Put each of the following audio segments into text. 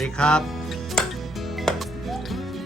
ดีครับ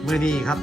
เมื่อนี้ครับ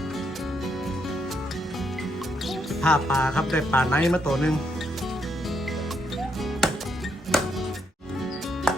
ผ้าปลาครับได้ปลาไนมาตัวหนึ่ง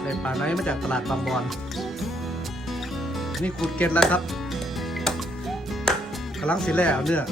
ได้ปลาไนมาจากตลาดบางบอนนี่ขุดเก็ดแล้วครับกำลังสิแล่เอาเนื้อ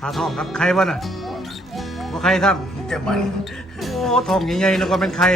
ปลาทองครับใครวะน่ะว่าใครทำเจ็บมัน ทองใหญ่ๆนึกว่าเป็นไข่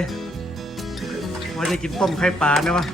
ว่าจะกินต้มไข่ปลาเนี่ยวะ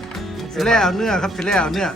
สิแล่เอาเนื้อครับสิแล่เอาเนื้อ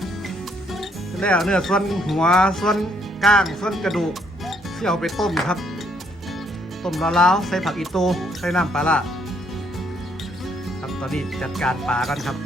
สิแล่เอาเนื้อส่วนหัวส่วนก้างส่วนกระดูกที่เอาไปต้มครับ ต้มล้าวๆใส่ผักอีตูใส่น้ำปลาละครับตอนนี้จัดการปลากันครับ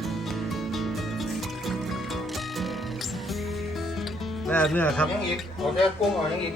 แล่เนื้อครับยังอีกเอาแค่กุ้งเอายังอีก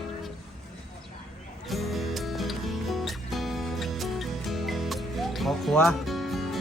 ครัว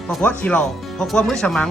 พอครัวขี้เหล่าพอครัวมือฉมัง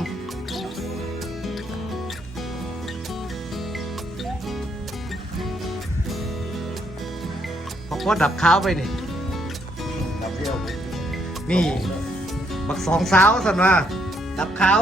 พอครัวดับข้าวไปนี่ดับเดียวนี่ บักสองสาวสันว่าดับข้าว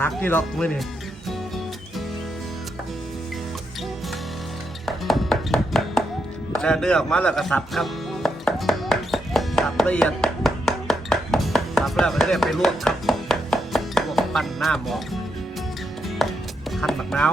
นักที่หรอกมือนี่แล้วเนื้อออกมาแล้วก็สับครับ ละเอียดสับแล้วก็จะได้ไปลวกครับลวกปั้นหน้าหมอกขั้นบักน้าว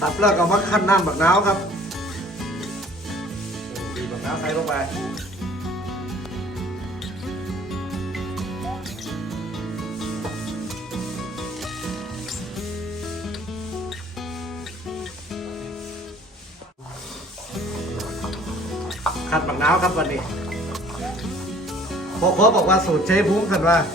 สับแล้วก็มาขั้นน้ำบักน้าวครับดีบบักน้าวใส่ลงไป ขัดบักนาวครับวันนี้พ่อพ่อบอกว่าสูตรเชฟพุ้งขันว่า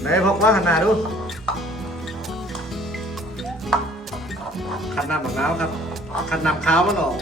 ไหนพ่อว่าหันหน้าดูขัดน้ำบักนาวครับขัดน้ำขาวมันออก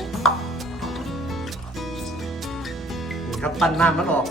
นี่ครับปั้นน้ำมันออก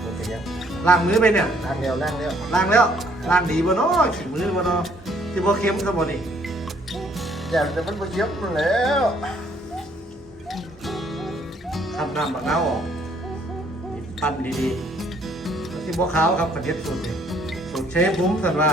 โอเคยังล้างมือไปเนี่ยนั่งเร็วนั่งเร็วล้างแล้วล้างดีบ่เนาะขี้มือบ่เนาะที่บ่เค็มซะบ่นี่ อย่าแต่มันไปเย็บมันแล้วขัดน้ำบักนาวออกปั้นดีๆที่บ่ขาวครับขัดเฮ็ดสูตรนี่สูตรเชฟพุ้งสันว่า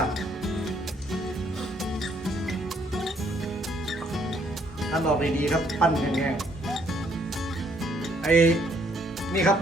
ขั้นตอนดีๆครับ ปั้นแห้งๆไอ้นี่ครับ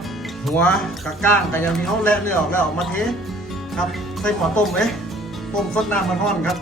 หัวกับก้างกับยังมีเขาแล่เนื้อออกแล้วเอามาเทครับ ใส่หม้อต้มไหมต้มซดน้ำมันร้อนครับ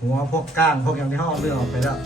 หัวพวกก้างพวกอย่างที่เขาเอเนื้อออกไปแล้ว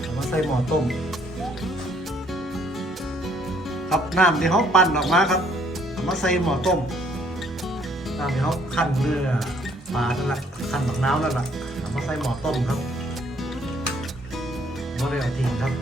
เอามาใส่หม้อต้ม ครับน้ำที่เขาปั้นออกมาครับเอามาใส่หม้อต้มตามที่เขาขั้นเนื้อปลานั่นแหละขั้นบักน้ำนั่นแหละเอามาใส่หม้อต้มครับม่ได้เอาทิ้งครับ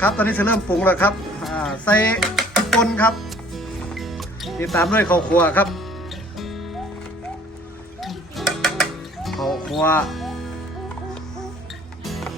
ครับตอนนี้จะเริ่มปรุงแล้วครับอ่าใส่พริกป่นครับ ติดตามด้วยข้าวคั่วครับข้าวคั่ว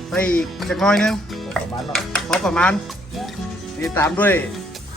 ใส่อีกจักหน้อยนึงประมาณหน่อยพอประมาณนี่ตามด้วย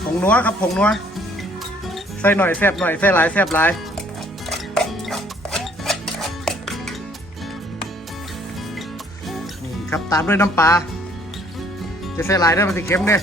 ผงนัวครับผงนัวใส่หน่อยแซบหน่อยใส่หลายแซบหลายนี่ครับตามด้วยน้ำปลาจะใส่หลายด้วยมันสิเค็มเนี่ย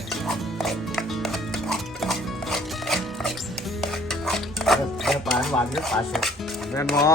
หวานเนื้อปลาสดแม่นบอ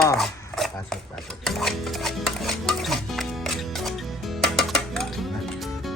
ปลาสดปลาสด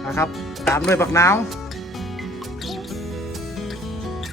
นะครับ ตามด้วยบักนาว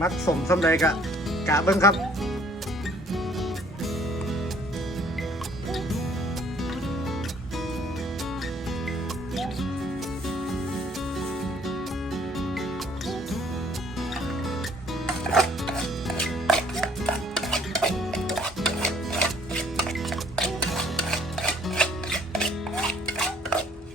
มักสมสำใดกะกะเบิ้งครับ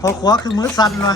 พอคว้าคือมือสั่นมา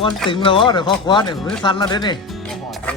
วันติงแล้ววะเดี๋ยวพอคว้าเนี่ยมือสั่นแล้วเดี๋ยวนี่หอดเลย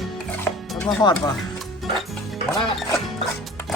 มันมาหอดป่ะหัวหน้า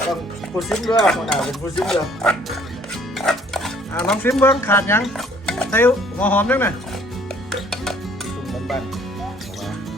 ต้องผู้ซิมด้วยหัวหน้าเป็นผู้ซิมเดียวอ่าลองซิมเบิ้งขาดยังใส่หัวหอมยังไงตุ้มบ้านๆ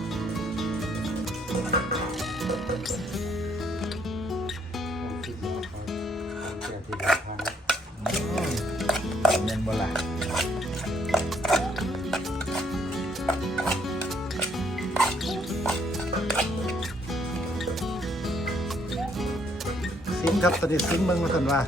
ครับตอนนี้ซิมเมืองมาสันว่า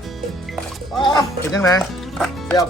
อ๋อเป็นยังไงเสียบ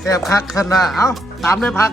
แซ่บคักสันว่าเอ้าตามด้วยผัก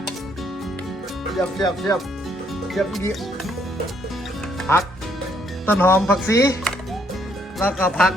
เสียบเสียบเสียบเสียบดีผักต้นหอมผักชีแล้วก็ผัก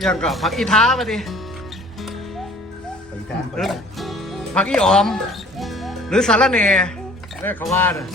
อยังก็ผักอีท้าไปดิไปทานไปผักอีออม หรือสาระเน่เรียกเขาว่าน่ะ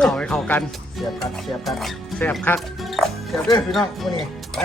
เข้าให้เข้ากันเสียบกันเสียบกันแซ่บคักเสียบด้วยพี่น้องวันนี้ไป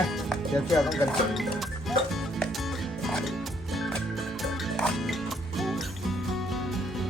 เสียบเสียบต้องกัน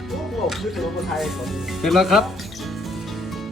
โอ้โหนึกถึงคนไทยคนนี้เสร็จแล้วครับ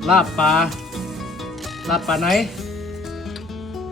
ลาบปลา ลาบปลาไหน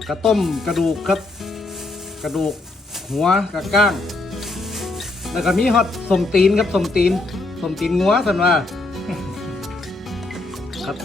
กระต้มกระดูกครับ กระดูกหัวกระก้าง แล้วก็มีฮอตสมตีนครับสมตีนสมตีนงัวสันว่า ครับ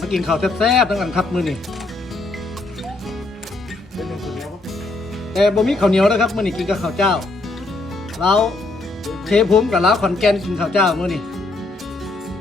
มากินข้าวแซ่บๆทั้งกันครับมื้อนี้เป็นหนิแต่บ่มีข้าวเหนียวนะครับมื้อนี้กินกับข้าวเจ้าเราเทภูมิกับเราขอนแก่นกินข้าวเจ้ามื้อนี้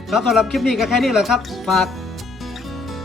ครับสำหรับคลิปนี้ก็แค่นี้แหละครับ ฝาก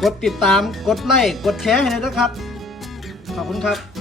กดติดตามกดไลค์กดแชร์ให้ด้วยนะครับ ขอบคุณครับ